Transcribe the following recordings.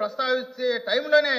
ప్రస్తావించే టైంలోనే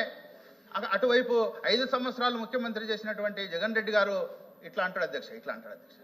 అటువైపు ఐదు సంవత్సరాలు ముఖ్యమంత్రి చేసినటువంటి జగన్ రెడ్డి గారు ఇట్లా అంటాడు అధ్యక్ష ఇట్లా అంటాడు అధ్యక్ష.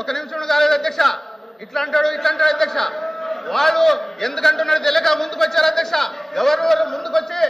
ఒక నిమిషం కాలేదు అధ్యక్ష. ఇట్లా అంటాడు ఇట్లా అంటాడు అధ్యక్ష. వాళ్ళు ఎందుకంటున్నాడు తెలియక ముందుకు వచ్చారు అధ్యక్ష. గవర్నర్ ముందుకు వచ్చి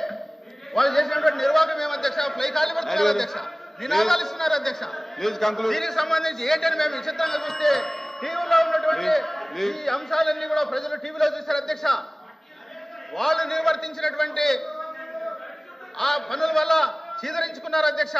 వాళ్ళు చేసినటువంటి నిర్వాహకం ఏం అధ్యక్ష? ఫ్లై ఖాళీ పెడుతున్నారు అధ్యక్ష. నినాదాలు ఇస్తున్నారు అధ్యక్ష. దీనికి సంబంధించి ఏంటని మేము విచిత్రంగా చూస్తే టీవీలో ఉన్నటువంటి ఈ అంశాలన్నీ కూడా ప్రజలు టీవీలో చూశారు అధ్యక్ష. వాళ్ళు నిర్వర్తించినటువంటి ఆ పనుల వల్ల చీదరించుకున్నారు అధ్యక్ష.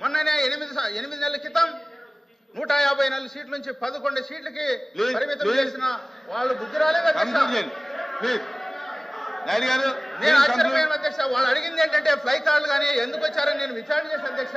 మొన్ననే ఎనిమిది ఎనిమిది నెలల క్రితం నూట యాభై నాలుగు సీట్ల నుంచి పదకొండు సీట్లకి పరిమితం. చేసిన వాళ్ళు బుద్ధి రాలేదు గారు నేను. ఆశ్చర్యపోయాను అధ్యక్ష. వాళ్ళు అడిగింది ఏంటంటే ఫ్లై కార్డులు కానీ ఎందుకు వచ్చారని నేను విచారణ చేశాను అధ్యక్ష.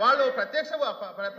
వాళ్ళు ప్రత్యక్ష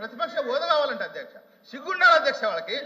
ప్రతిపక్ష హోదా కావాలంట అధ్యక్ష. సిగ్గుండాలి అధ్యక్ష వాళ్ళకి.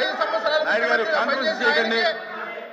ఐదు సంవత్సరాలు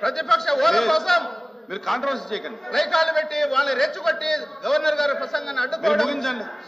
ప్రతిపక్ష Please. కోసం మీరు కాంట్రవర్సీ చేయకండి కార్డులు పెట్టి వాళ్ళని రెచ్చగొట్టి గవర్నర్ గారి ప్రసంగాన్ని అడ్డుకోవడం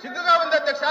సిగ్గుగా ఉంది అధ్యక్ష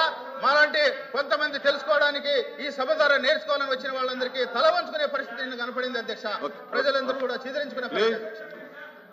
మాలాంటి కొంతమంది తెలుసుకోవడానికి ఈ సభ ద్వారా నేర్చుకోవాలని వచ్చిన వాళ్ళందరికీ తల వంచుకునే పరిస్థితి కనపడింది అధ్యక్ష. ప్రజలందరూ కూడా చీదరించుకునే.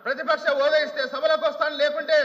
ప్రతిపక్ష హోదా ఇస్తే సభలకు వస్తాను లేకుంటే.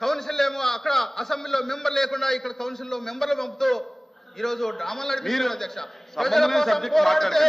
కౌన్సిల్ ఏమో అక్కడ అసెంబ్లీలో మెంబర్ లేకుండా ఇక్కడ కౌన్సిల్లో మెంబర్లు పంపుతూ ఈ రోజు డ్రామాలు నడిపిస్తున్నారు మీరు అధ్యక్ష ప్రజల కోసం పోరాడితే.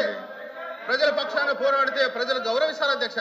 ప్రజల పక్షాన పోరాడితే ప్రజలు గౌరవిస్తారు అధ్యక్ష.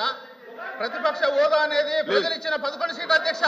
ప్రతిపక్ష హోదా అనేది ప్రజలు ఇచ్చిన పదకొండు సీట్ల అధ్యక్ష.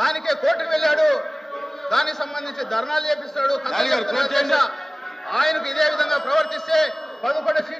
దానికే కోర్టుకు వెళ్ళాడు. దానికి సంబంధించి ధర్నాలు చేపిస్తాడు. ఆయనకు ఇదే విధంగా ప్రవర్తిస్తే పదకొండు సీట్ల